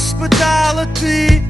спитала ти,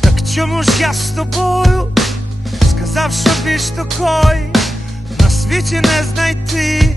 так чому ж я з тобою? Сказав, що більш такої на світі не знайти.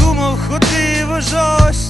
Думав, ходив аж ось,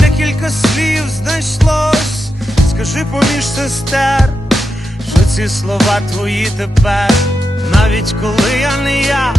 декілька слів знайшлось. Скажи поміж сестер, що ці слова твої тепер, навіть коли я не я,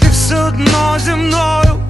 ти все одно зі мною.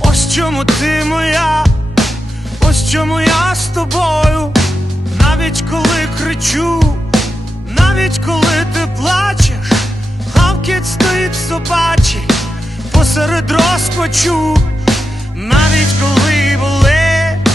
Ось чому ти моя, ось чому я з тобою, навіть коли кричу, навіть коли ти плачеш, гавкіт стоїть собачий посеред розпачу, навіть коли болить,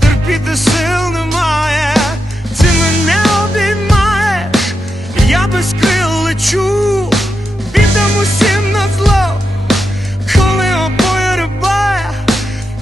терпіти сил немає, ти мене обіймаєш, я без крил лечу, усім на зло, коли обоє рибає,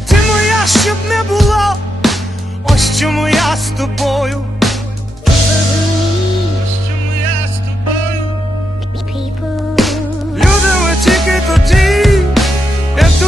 ти моя, щоб не було, ось чому я з тобою.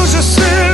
Just. eu.